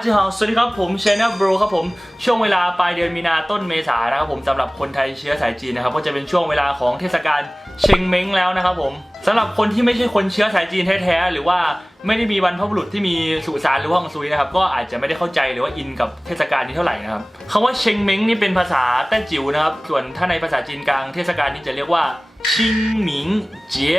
ต้าจีฮาวสวัสดีครับผมชแนลบรูครับผมช่วงเวลาปลายเดือนมีนาต้นเมษานะครับผมสำหรับคนไทยเชื้อสายจีนนะครับก็จะเป็นช่วงเวลาของเทศกาลเชงเม้งแล้วนะครับผมสำหรับคนที่ไม่ใช่คนเชื้อสายจีนแท้ๆหรือว่าไม่ได้มีวันพบุรุษที่มีสุสานหรือว่าฮองซุยนะครับก็อาจจะไม่ได้เข้าใจหรือว่าอินกับเทศกาลนี้เท่าไหร่นะครับคำว่าเชงเม้งนี่เป็นภาษาแต้จิ๋วนะครับส่วนถ้าในภาษาจีนกลางเทศกาลนี้จะเรียกว่าชิงหมิงเจีย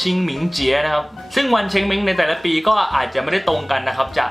ชิงหมิงเจียนะครับซึ่งวันเชงเม้งในแต่ละปีก็อาจจะไม่ได้ตรงกันนะครับจะ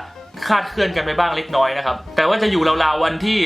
คาดเคลื่อนกันไปบ้างเล็กน้อยนะครับ แต่ว่าจะอยู่ราวๆวันที่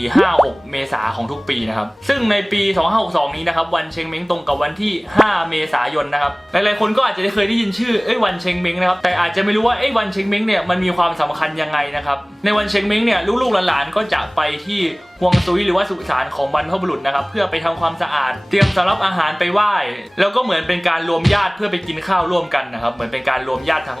4 5 6 เมษาของทุกปีนะครับ ซึ่งในปี 2562 นี้นะครับ วันเชงเม้งตรงกับวันที่ 5 เมษายนนะครับ หลายๆคนก็อาจจะได้เคยได้ยินชื่อเอ้ยวันเชงเม้งนะครับ แต่อาจจะไม่รู้ว่าเอ้ยวันเชงเม้งเนี่ยมันมีความสำคัญยังไงนะครับ ในวันเชงเม้งเนี่ยลูกๆหลานๆก็จะไปที่ฮวงซุยหรือว่าสุสานของบรรพบุรุษนะครับ เพื่อไปทำความสะอาด เตรียมสำรับอาหารไปไหว้ แล้วก็เหมือนเป็นการรวมญาติเพื่อไปกินข้าวร่วมกันนะครับ เหมือนเป็นการรวมญาติทาง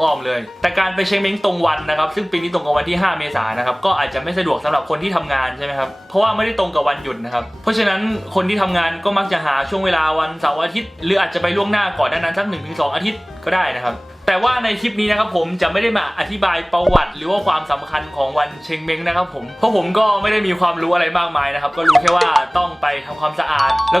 อ้อมเลย แต่การไปเชงเม้งตรงวันนะครับ ซึ่งปีนี้ตรงกับวันที่ 5 เมษายนนะครับ ก็อาจจะไม่สะดวกสำหรับคนที่ทำงานใช่ไหมครับ เพราะว่าไม่ได้ตรงกับวันหยุดนะครับ เพราะฉะนั้นคนที่ทำงานก็มักจะหาช่วงเวลาวันเสาร์อาทิตย์ หรืออาจจะไปล่วงหน้าก่อนหนานั้นสัก1-2อาทิตย์ก็ได้นะครับ แต่ว่าในคลิปนี้นะครับผมจะไม่ได้มาอธิบายประวัติ หรือว่าความสำคัญของวันเชงเม้งนะครับผมเพราะผมก็ไม่ได้มีความรู้อะไรมากมายนะครับ ก็รู้แค่ว่าต้องไปทำความสะอาด แล้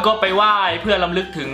วก็ไปไหว้เพื่อลำลึกถึง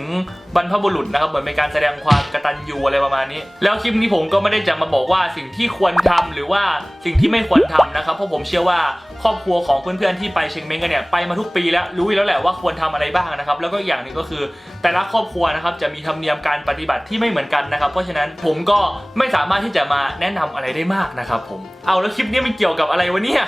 บรรพบุรุษนะครับเหมือนเป็นการแสดงความกตัญญูอะไรประมาณนี้ แล้วคลิปนี้ผมก็ไม่ได้จะมาบอกว่าสิ่งที่ควรทำหรือว่าสิ่งที่ไม่ควรทำนะครับเพราะผมเชื่อว่าครอบครัวของเพื่อนๆที่ไปเชงเม้งกันเนี่ยไปมาทุกปีแล้วรู้อยู่แล้วแหละว่าควรทำอะไรบ้างนะครับ แล้วก็อีกอย่างหนึ่งก็คือ แต่ละครอบครัวนะครับจะมีธรรมเนียมการปฏิบัติที่ไม่เหมือนกันนะครับ เพราะฉะนั้นผมก็ไม่สามารถที่จะมาแนะนำอะไรได้มากนะครับผมเอาแล้วคลิปนี้มันเกี่ยวกับอะไรวะเนี่ย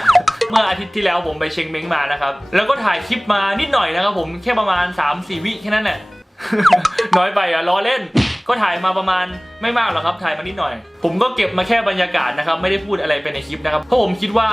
เมื่ออาทิตย์ที่แล้วผมไปเชงเม้งมานะครับแล้วก็ถ่ายคลิปมานิดหน่อยนะครับผมแค่ประมาณ 3-4 วิแค่นั้นแหละน้อยไปอะล้อเล่น ก็ถ่ายมาประมาณไม่มากหรอกครับถ่ายมานิดหน่อย ผมก็เก็บมาแค่บรรยากาศนะครับไม่ได้พูดอะไรไปในคลิปนะครับเพราะผมคิดว่า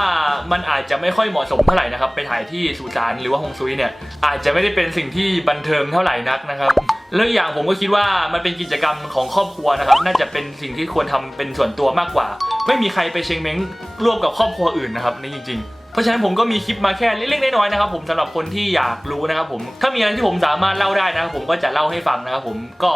มันอาจจะไม่ค่อยเหมาะสมเท่าไหร่นะครับไปถ่ายที่สุสานหรือว่าฮงซุยเนี่ยอาจจะไม่ได้เป็นสิ่งที่บันเทิงเท่าไหร่นักนะครับแล้วอย่างผมก็คิดว่ามันเป็นกิจกรรมของครอบครัวนะครับ น่าจะเป็นสิ่งที่ควรทำเป็นส่วนตัวมากกว่า ไม่มีใครไปเชงเม้งร่วมกับครอบครัวอื่นนะครับนี่จริงๆเพราะฉะนั้นผมก็มีคลิปมาแค่เล็กๆน้อยๆนะครับผมสำหรับคนที่อยากรู้นะครับผมถ้ามีอะไรที่ผมสามารถเล่าได้นะครับผมก็จะเล่าให้ฟังนะครับผมก็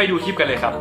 ไปดูคลิปกันเลยครับ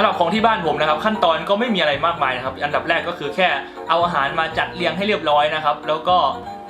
สำหรับของที่บ้านผมนะครับ ขั้นตอนก็ไม่มีอะไรมากมายนะครับ อันดับแรกก็คือแค่เอาอาหารมาจัดเรียงให้เรียบร้อยนะครับ แล้วก็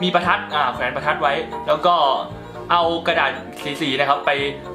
มีประทัดอ่าแขวนประทัดไว้ แล้วก็เอากระดาษสีๆนะครับ ไป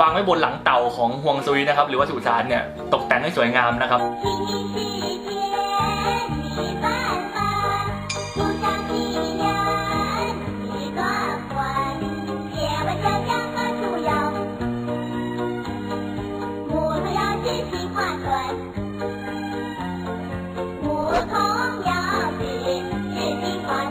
วางไว้บนหลังเต่าของห่วงซุยนะครับ หรือว่าสุสานเนี่ยตกแต่งให้สวยงามนะครับ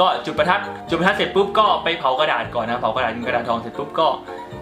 ก็จุดประทัดจุดประทัดเสร็จปุ๊บก็ไปเผากระดาษก่อนนะเผากระดาษกระดาษทองเสร็จปุ๊บก็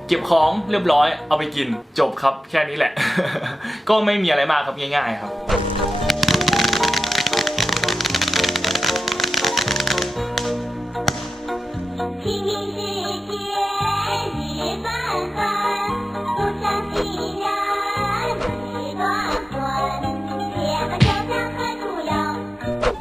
เก็บของเรียบร้อยเอาไปกินจบครับแค่นี้แหละ ก็ไม่มีอะไรมากครับง่าย ๆ ครับ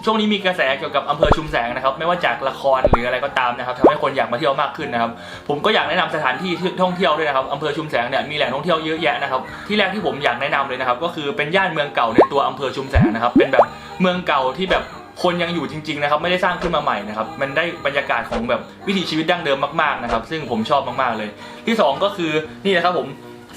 ช่วงนี้มีกระแสเกี่ยวกับอำเภอชุมแสงนะครับ ไม่ว่าจากละครหรืออะไรก็ตามนะครับทำให้คนอยากมาเที่ยวมากขึ้นนะครับ ผมก็อยากแนะนำสถานที่ท่องเที่ยวด้วยนะครับอำเภอชุมแสงเนี่ยมีแหล่งท่องเที่ยวเยอะแยะนะครับ ที่แรกที่ผมอยากแนะนำเลยนะครับ ก็คือเป็นย่านเมืองเก่าในตัวอำเภอชุมแสงนะครับ เป็นแบบเมืองเก่าที่แบบคนยังอยู่จริงๆนะครับไม่ได้สร้างขึ้นมาใหม่นะครับมันได้บรรยากาศของแบบวิถีชีวิตดั้งเดิมมากๆนะครับ ซึ่งผมชอบมากๆเลย ที่สองก็คือนี่นะครับผม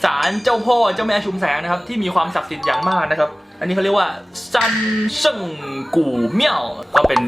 ศาลเจ้าพ่อเจ้าแม่ชุมแสงนะครับที่มีความศักดิ์สิทธิ์อย่างมากนะครับ อันนี้เขาเรียกว่าซันเซิงกู่เมี่ยวก็เป็น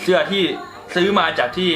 เสื้อที่ซื้อมาจากที่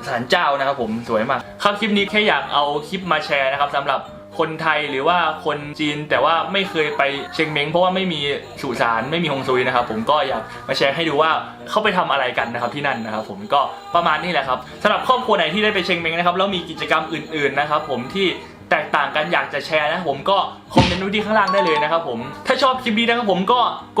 ศาลเจ้านะครับผมสวยมาก ครับคลิปนี้แค่อยากเอาคลิปมาแชร์นะครับสำหรับคนไทยหรือว่าคนจีนแต่ว่าไม่เคยไปเชียงเม้งเพราะว่าไม่มีสุสานไม่มีฮงซุยนะครับผมก็อยากมาแชร์ให้ดูว่าเขาไปทำอะไรกันนะครับที่นั่นนะครับผมก็ประมาณนี้แหละครับสำหรับครอบครัวไหนที่ได้ไปเชียงเม้งนะครับแล้วมีกิจกรรมอื่นๆนะครับผมที่ แตกต่างกันอยากจะแชร์นะครับผมก็คอมเมนต์ไว้ที่ข้างล่างได้เลยนะครับผมถ้าชอบคลิปนี้นะครับผมก็ก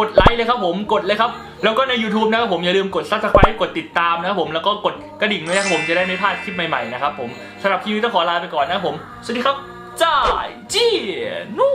ดไลค์เลยครับผมกดเลยครับแล้วก็ใน YouTube นะครับผมอย่าลืมกด Subscribe กดติดตามนะครับผมแล้วก็กดกระดิ่งด้วยนะครับผมจะได้ไม่พลาดคลิปใหม่ๆนะครับผมสำหรับคลิปนี้ต้องขอลาไปก่อนนะครับผมสวัสดีครับจ้าเจีนู่